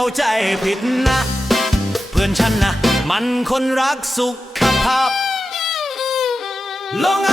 เข้าใจผิดนะ เพื่อนฉันนะ มันคนรักสุขภาพลง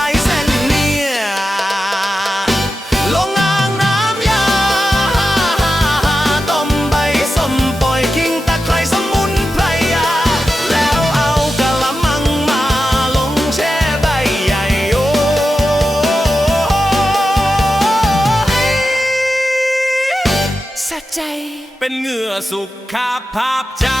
เป็นเหงื่อสุขภาพาจ้า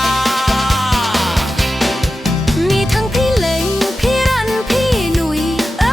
มีทั้งพี่เล็งพี่รัน พี่หนุยเอ๊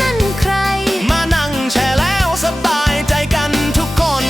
นั่นใคร มานั่งแช่แล้วสบายใจกันทุกคน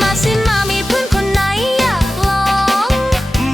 มาสิมามีเพื่อนคนไหนอยากลอง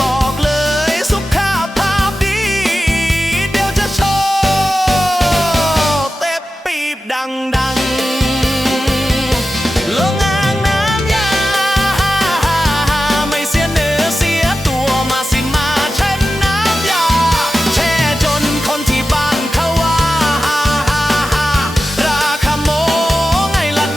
บอกเลยสุขภาพาดี เดี๋ยวจะโชว์เต็ปปีบดังๆ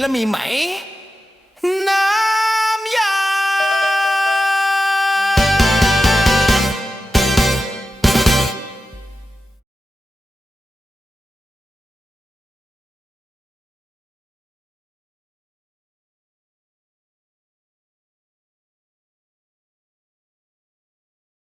แล้วมีไหม